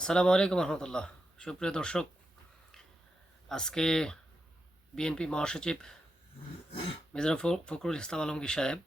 আসসালামু আলাইকুম রহমতুল্লাহ। সুপ্রিয় দর্শক, আজকে বিএনপি মহাসচিব মেজর ফখরুল ইসলাম আলমগীর সাহেব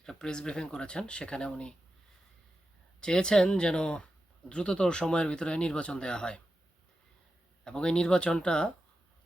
একটা প্রেস ব্রিফিং করেছেন। সেখানে উনি চেয়েছেন যেন দ্রুততর সময়ের ভিতরে নির্বাচন দেওয়া হয় এবং এই নির্বাচনটা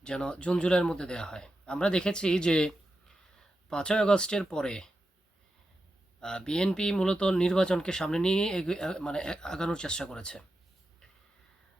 যেন জুন, জুলাইয়ের মধ্যে দেওয়া হয়। আমরা দেখেছি যে পাঁচই আগস্টের পরে বিএনপি মূলত নির্বাচনকে সামনে নিয়ে মানে আগানোর চেষ্টা করেছে।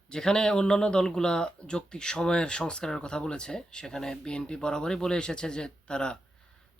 যেখানে অন্যান্য দলগুলা যৌক্তিক সময়ের সংস্কারের কথা বলেছে, সেখানে বিএনপি বরাবরই বলে এসেছে যে তারা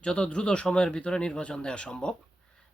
যত দ্রুত সময়ের ভিতরে নির্বাচন দেওয়া সম্ভব,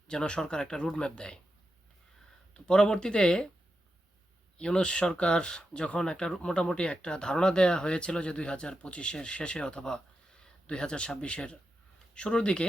যেন সরকার একটা রুটম্যাপ দেয়। তো পরবর্তীতে ইউনুস সরকার যখন একটা মোটামুটি একটা ধারণা দেওয়া হয়েছিল যে দুই হাজার পঁচিশের শেষে অথবা দুই হাজার ছাব্বিশের শুরুর দিকে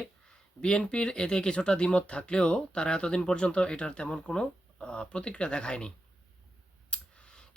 বিএনপির এতে কিছুটা দ্বিমত থাকলেও তারা এতদিন পর্যন্ত এটার তেমন কোনো প্রতিক্রিয়া দেখায়নি।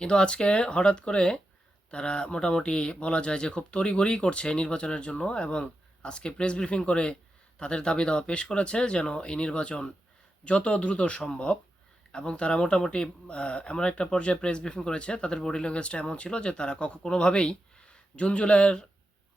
কিন্তু আজকে হঠাৎ করে তারা মোটামুটি বলা যায় যে খুব তড়িঘড়ি করছে নির্বাচনের জন্য এবং আজকে প্রেস ব্রিফিং করে তাদের দাবি দাওয়া পেশ করেছে যেন এই নির্বাচন যত দ্রুত সম্ভব এবং তারা মোটামুটি এমন একটা পর্যায়ে প্রেস ব্রিফিং করেছে, তাদের বডি ল্যাঙ্গুয়েজটা এমন ছিল যে তারা কখনো কোনোভাবেই জুন জুলাইয়ের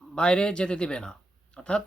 বাইরে যেতে দিবে না। অর্থাৎ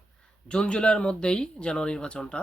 জুন জুলাইয়ের মধ্যেই যেন নির্বাচনটা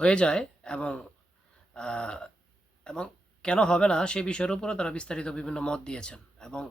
হয়ে যায় এবং এবং কেন হবে না সেই বিষয়ের উপরে তারা বিস্তারিত বিভিন্ন মত দিয়েছেন। এবং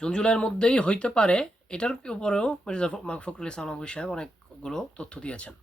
জুন জুলাইয়ের মধ্যেই হইতে পারে, এটার উপরেও মির্জা ফখরুল ইসলাম আলমগীর সাহেব অনেকগুলো তথ্য দিয়েছেন।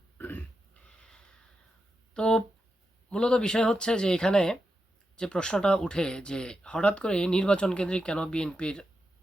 তো মূলত বিষয় হচ্ছে যে এখানে যে প্রশ্নটা উঠে যে হঠাৎ করে নির্বাচন কেন্দ্রিক কেন বিএনপির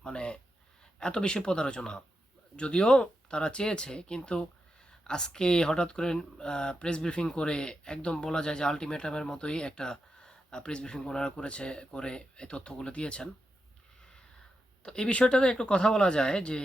মানে এত বেশি পদালোচনা যদিও তারা চেয়েছে, কিন্তু আজকে হঠাৎ করে প্রেস ব্রিফিং করে একদম বলা যায় যে আলটিমেটামের মতোই একটা প্রেস ব্রিফিং ওনারা করেছে, করে এই তথ্যগুলো দিয়েছেন। তো এই বিষয়টাতে একটু কথা বলা যায় যে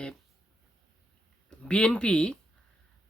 বিএনপি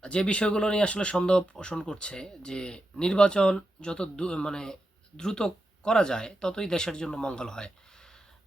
যে বিষয়গুলো নিয়ে আসলে সন্দেহ পোষণ করছে যে নির্বাচন যত মানে দ্রুত করা যায়, ততই দেশের জন্য মঙ্গল হয়।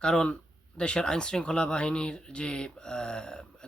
কারণ দেশের আইনশৃঙ্খলা বাহিনীর যে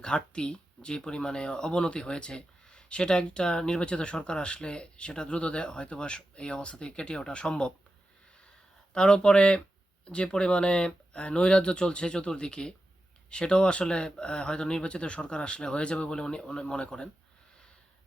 ঘাটতি, যে পরিমাণে অবনতি হয়েছে, সেটা একটা নির্বাচিত সরকার আসলে সেটা দ্রুত হয়তো বা এই অবস্থা থেকে কেটে ওঠা সম্ভব। তার উপরে যে পরিমাণে নৈরাজ্য চলছে চতুর্দিকে, সেটাও আসলে হয়তো নির্বাচিত সরকার আসলে হয়ে যাবে বলে উনি মনে করেন।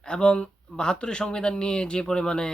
এবং বাহাত্তরের সংবিধান নিয়ে যে পরিমাণে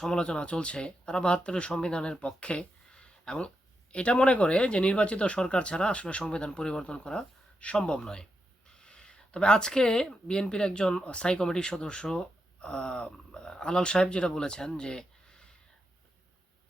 সমালোচনা চলছে, তারা বাহাত্তরের সংবিধানের পক্ষে। এবং এটা মনে করে যে নির্বাচিত সরকার ছাড়া আসলে সংবিধান পরিবর্তন করা সম্ভব নয়। তবে আজকে বিএনপির একজন স্থায়ী কমিটির সদস্য আলাল সাহেব যেটা বলেছেন যে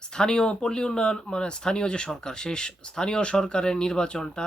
স্থানীয় পল্লী উন্নয়ন মানে স্থানীয় যে সরকার, সেই স্থানীয় সরকারের নির্বাচনটা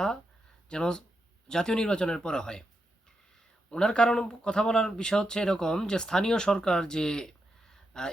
যেন জাতীয় নির্বাচনের পরে হয়। ওনার কারণ কথা বলার বিষয় হচ্ছে এরকম যে, স্থানীয় সরকার যে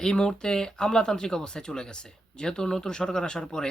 এই মুহূর্তে আমলাতান্ত্রিক অবস্থায় চলে গেছে। যেহেতু নতুন সরকার আসার পরে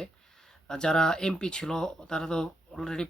যারা এমপি ছিল, তারা তো অলরেডি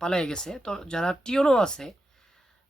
পালাই গেছে। তো যারা টিওনও আছে,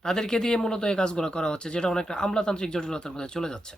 তাদেরকে দিয়ে মূলত এই কাজগুলো করা হচ্ছে, যেটা অনেকটা আমলাতান্ত্রিক জটিলতার মধ্যে চলে যাচ্ছে।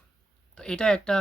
তো এটা একটা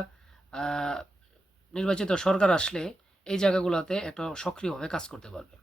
নির্বাচিত সরকার আসলে এই জায়গাগুলোতে একটা সক্রিয়ভাবে কাজ করতে পারবে।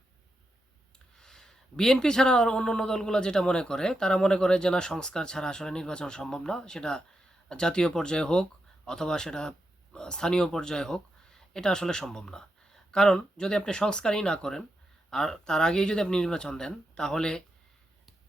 বিএনপি ছাড়া আর অন্য অন্য দলগুলো যেটা মনে করে, তারা মনে করে যে না, সংস্কার ছাড়া আসলে নির্বাচন সম্ভব না। সেটা জাতীয় পর্যায়ে হোক অথবা সেটা স্থানীয় পর্যায়ে হোক, এটা আসলে সম্ভব না। কারণ যদি আপনি সংস্কারই না করেন আর তার আগেই যদি আপনি নির্বাচন দেন, তাহলে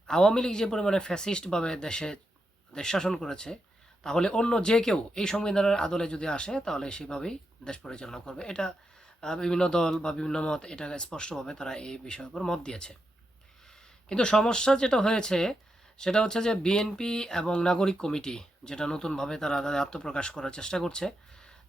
আওয়ামী লীগ যে পরিমাণে ফ্যাসিস্টভাবে দেশে, দেশ শাসন করেছে তাহলে অন্য যে কেউ এই সংবিধানের আদলে যদি আসে, তাহলে সেভাবেই দেশ পরিচালনা করবে। এটা বিভিন্ন দল বা বিভিন্ন মত এটা স্পষ্টভাবে তারা এই বিষয়ের উপর মত দিয়েছে। কিন্তু সমস্যা যেটা হয়েছে, সেটা হচ্ছে যে বিএনপি এবং নাগরিক কমিটি যেটা নতুনভাবে তারা তাদের আত্মপ্রকাশ করার চেষ্টা করছে,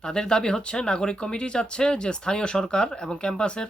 তাদের দাবি হচ্ছে নাগরিক কমিটি চাচ্ছে যে স্থানীয় সরকার এবং ক্যাম্পাসের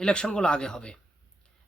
ইলেকশনগুলো আগে হবে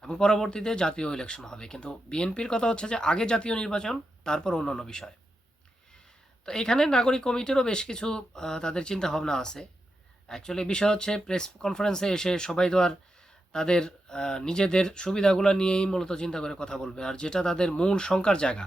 এবং পরবর্তীতে জাতীয় ইলেকশন হবে। কিন্তু বিএনপির কথা হচ্ছে যে আগে জাতীয় নির্বাচন, তারপর অন্যান্য বিষয়। তো এখানে নাগরিক কমিটিরও বেশ কিছু তাদের চিন্তা ভাবনা আছে। অ্যাকচুয়ালি বিষয় হচ্ছে প্রেস কনফারেন্সে এসে সবাই তো আর তাদের নিজেদের সুবিধাগুলো নিয়েই মূলত চিন্তা করে কথা বলবে। আর যেটা তাদের মূল শঙ্কার জায়গা,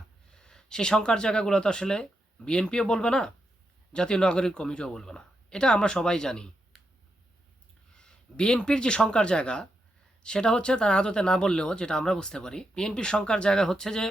সেই শঙ্কার জায়গাগুলো তো আসলে বিএনপিও বলবে না, জাতীয় নাগরিক কমিটিও বলবে না। এটা আমরা সবাই জানি। বিএনপির যে শঙ্কার জায়গা, সেটা হচ্ছে তার আদতে না বললেও, যেটা আমরা বুঝতে পারি বিএনপির শঙ্কার জায়গা হচ্ছে যে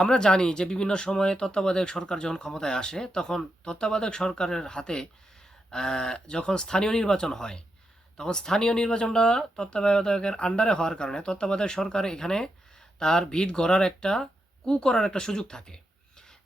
আমরা জানি যে বিভিন্ন সময়ে তত্ত্বাবধায়ক সরকার যখন ক্ষমতায় আসে, তখন তত্ত্বাবধায়ক সরকারের হাতে যখন স্থানীয় নির্বাচন হয়, তখন স্থানীয় নির্বাচনটা তত্ত্বাবধায়কের আন্ডারে হওয়ার কারণে তত্ত্বাবধায়ক সরকার এখানে তার ভিত গড়ার একটা, কু করার একটা সুযোগ থাকে।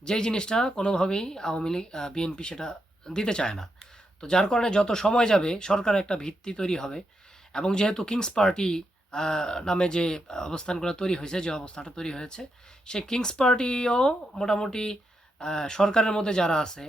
যেই জিনিসটা কোনোভাবেই আওয়ামী লীগ বিএনপি সেটা দিতে চায় না। তো যার কারণে যত সময় যাবে সরকার একটা ভিত্তি তৈরি হবে এবং যেহেতু কিংস পার্টি নামে যে অবস্থানগুলো তৈরি হয়েছে, যে অবস্থাটা তৈরি হয়েছে, সেই কিংস পার্টিও মোটামুটি সরকারের মধ্যে যারা আছে,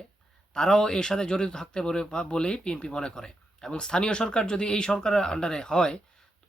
তারাও এর সাথে জড়িত থাকতে পারে বলেই বিএনপি মনে করে। এবং স্থানীয় সরকার যদি এই সরকারের আন্ডারে হয়,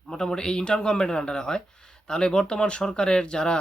মোটামুটি এই ইন্টার্ন গভর্নমেন্টের আন্ডারে হয়, তাহলে বর্তমান সরকারের যারা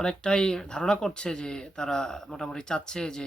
অনেকটাই ধারণা করছে যে তারা মোটামুটি চাচ্ছে যে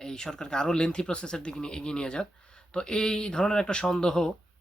এই সরকারকে আরও লেন্থি প্রসেসের দিকে এগিয়ে নিয়ে যাক। তো এই ধরনের একটা সন্দেহ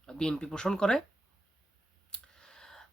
বিএনপি পোষণ করে।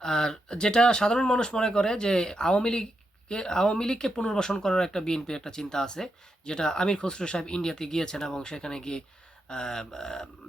আর যেটা সাধারণ মানুষ মনে করে যে আওয়ামী লীগকে আওয়ামী লীগকে পুনর্বাসন করার একটা বিএনপির একটা চিন্তা আছে, যেটা আমির খসরু সাহেব ইন্ডিয়াতে গিয়েছেন এবং সেখানে গিয়ে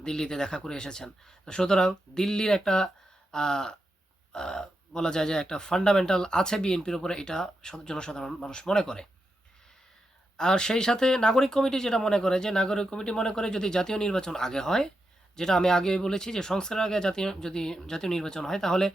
দিল্লিতে দেখা করে এসেছেন। সুতরাং দিল্লির একটা বলা যায় যে একটা ফান্ডামেন্টাল আছে বিএনপির উপরে, এটা জনসাধারণ মানুষ মনে করে। আর সেই সাথে নাগরিক কমিটি যেটা মনে করে যে নাগরিক কমিটি মনে করে যদি জাতীয় নির্বাচন আগে হয়, যেটা আমি আগে বলেছি যে সংস্কারের আগে জাতীয়, যদি জাতীয় নির্বাচন হয়, তাহলে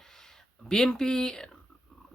বিএনপি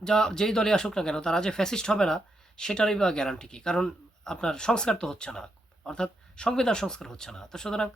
যা যেই দলে আসুক না কেন, তারা যে ফ্যাসিস্ট হবে না, সেটারই বা গ্যারান্টি কি? কারণ আপনার সংস্কার তো হচ্ছে না, অর্থাৎ সংবিধান সংস্কার হচ্ছে না। তো সুতরাং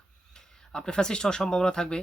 আপনি ফ্যাসিস্ট হওয়ার সম্ভাবনা থাকবে।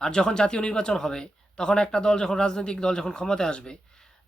আর যখন জাতীয় নির্বাচন হবে, তখন একটা দল যখন রাজনৈতিক দল যখন ক্ষমতায় আসবে,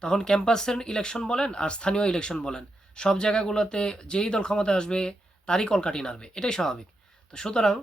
তখন ক্যাম্পাসের ইলেকশন বলেন আর স্থানীয় ইলেকশন বলেন, সব জায়গাগুলোতে যেই দল ক্ষমতায় আসবে, তারই কলকাটি নাড়বে। এটাই স্বাভাবিক। তো সুতরাং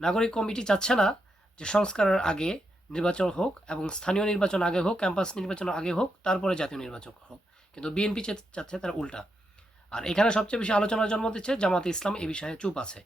নাগরিক কমিটি চাচ্ছে না যে সংস্কারের আগে নির্বাচন হোক এবং স্থানীয় নির্বাচন আগে হোক, ক্যাম্পাস নির্বাচন আগে হোক, তারপরে জাতীয় নির্বাচন হোক। কিন্তু বিএনপি চাচ্ছে তার উল্টা। আর এখানে সবচেয়ে বেশি আলোচনার জন্ম দিচ্ছে জামাতে ইসলাম এ বিষয়ে চুপ আছে।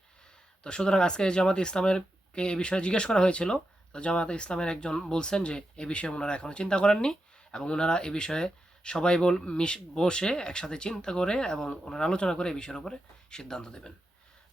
তো সুতরাং আজকে জামাতে ইসলামেরকে এ বিষয়ে জিজ্ঞেস করা হয়েছিল। তো জামাতে ইসলামের একজন বলছেন যে, এ বিষয়ে ওনারা এখনও চিন্তা করেননি এবং ওনারা এ বিষয়ে সবাই বল মিশ বসে একসাথে চিন্তা করে এবং ওনারা আলোচনা করে এই বিষয়ের উপরে সিদ্ধান্ত দেবেন।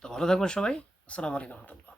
তো ভালো থাকবেন সবাই। আসসালামু আলাইকুম রহমতুল্লাহ।